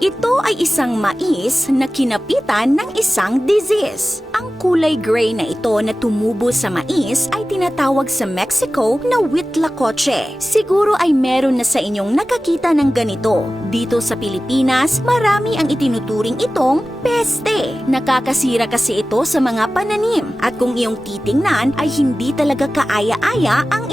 Ito ay isang mais na kinapitan ng isang disease. Ang kulay gray na ito na tumubo sa mais ay tinatawag sa Mexico na Huitlacoche. Siguro ay meron na sa inyong nakakita ng ganito. Dito sa Pilipinas, marami ang itinuturing itong peste. Nakakasira kasi ito sa mga pananim at kung iyong titingnan ay hindi talaga kaaya-aya ang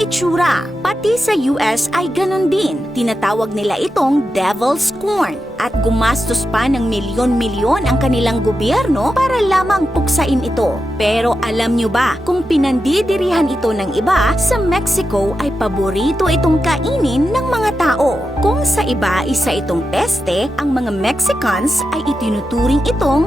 itsura. Pati sa US ay ganun din. Tinatawag nila itong devil's corn at gumastos pa ng milyon-milyon ang kanilang gobyerno para lamang puksain ito. Pero alam nyo ba, kung pinandidirihan ito ng iba, sa Mexico ay paborito itong kainin ng mga tao. Kung sa iba isa itong peste, ang mga Mexicans ay itinuturing itong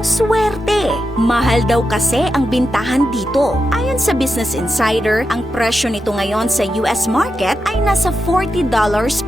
swerte. Mahal daw kasi ang bintahan dito. Ayon sa Business Insider, ang presyo nito ngayon sa US market ay nasa $40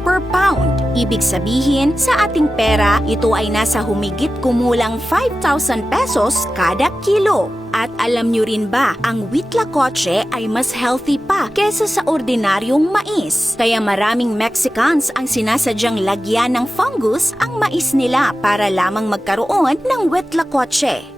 per pound. Ibig sabihin, sa ating pera, ito ay nasa humigit kumulang 5,000 pesos kada kilo. At alam nyo rin ba, ang Huitlacoche ay mas healthy pa kesa sa ordinaryong mais. Kaya maraming Mexicans ang sinasadyang lagyan ng fungus ang mais nila para lamang magkaroon ng Huitlacoche.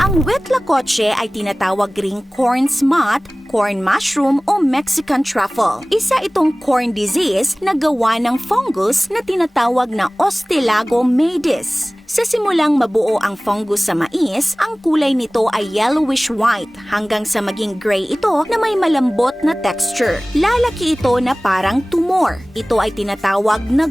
Ang Huitlacoche ay tinatawag ring corn smut, corn mushroom o Mexican truffle. Isa itong corn disease na gawa ng fungus na tinatawag na Ostilago maydis. Sa simulang mabuo ang fungus sa mais, ang kulay nito ay yellowish white hanggang sa maging gray ito na may malambot na texture. Lalaki ito na parang tumor. Ito ay tinatawag na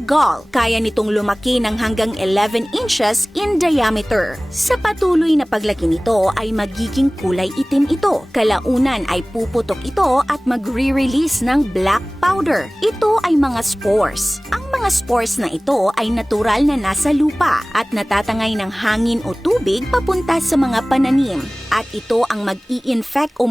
gall. Kaya nitong lumaki ng hanggang 11 inches in diameter. Sa patuloy na paglaki nito ay magiging kulay itim ito. Kalaunan ay puputok ito at magre-release ng black powder. Ito ay mga spores. Ang mga spores na ito ay natural na nasa lupa at natatangay ng hangin o tubig papunta sa mga pananim. At ito ang mag-i-infect o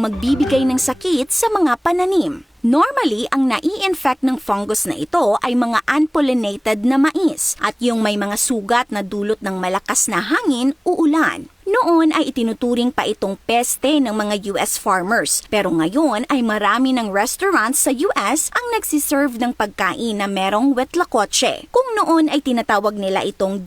magbibigay ng sakit sa mga pananim. Normally, ang nai-infect ng fungus na ito ay mga unpollinated na mais at yung may mga sugat na dulot ng malakas na hangin o ulan. Noon ay itinuturing pa itong peste ng mga US farmers. Pero ngayon ay marami ng restaurants sa US ang nagsiserve ng pagkain na merong wetlacoche. Kung noon ay tinatawag nila itong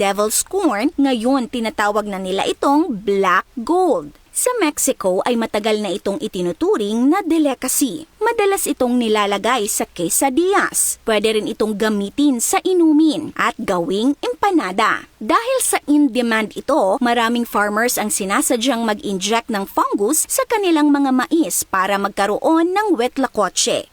devil's corn, ngayon tinatawag na nila itong black gold. Sa Mexico ay matagal na itong itinuturing na delicacy. Madalas itong nilalagay sa quesadillas. Pwede rin itong gamitin sa inumin at gawing empanada. Dahil sa in-demand ito, maraming farmers ang sinasadyang mag-inject ng fungus sa kanilang mga mais para magkaroon ng wetlacoche.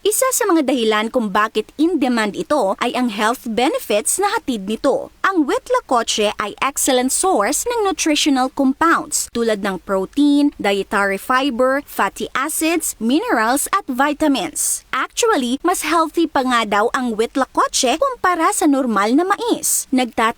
Isa sa mga dahilan kung bakit in-demand ito ay ang health benefits na hatid nito. Ang wetlacoche ay excellent source ng nutritional compounds tulad ng protein, dietary fiber, fatty acids, minerals at vitamins. Actually, mas healthy pa nga daw ang wetlacoche kumpara sa normal na mais.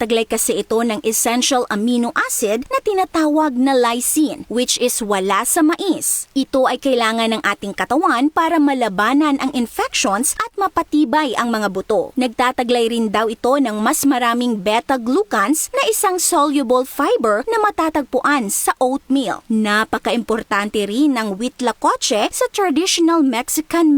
Nagtataglay kasi ito ng essential amino acid na tinatawag na lysine which is wala sa mais. Ito ay kailangan ng ating katawan para malabanan ang infections at mapatibay ang mga buto. Nagtataglay rin daw ito ng mas maraming beta-glucans na isang soluble fiber na matatagpuan sa oatmeal. Napaka-importante rin ng witlacoche sa traditional Mexican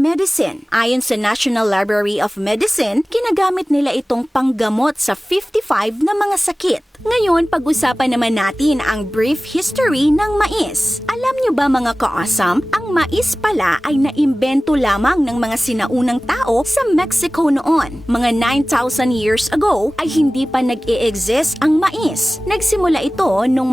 medicine. Ayon sa National Library of Medicine, ginagamit nila itong panggamot sa 55 na mga sakit. Ngayon, pag-usapan naman natin ang brief history ng mais. Alam nyo ba mga kaasam, ang mais pala ay naimbento lamang ng mga sinaunang tao sa Mexico noon. Mga 9,000 years ago ay hindi pa nag-e-exist ang mais. Nagsimula ito nung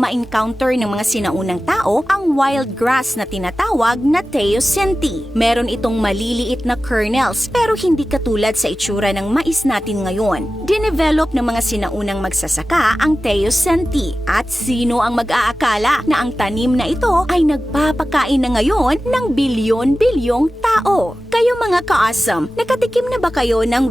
ma-encounter ng mga sinaunang tao ang wild grass na tinatawag na teosinte. Meron itong maliliit na kernels pero hindi katulad sa itsura ng mais natin ngayon. Dinevelop ng mga sinaunang magsasaka ang teosinte. At sino ang mag-aakala na ang tanim na ito ay nagpapakain na ngayon ng bilyon-bilyong tao? Kayo mga ka-awesome, nakatikim na ba kayo ng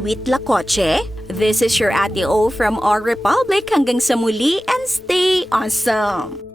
wheat? This is your Ate O from our Republic hanggang sa muli and stay awesome!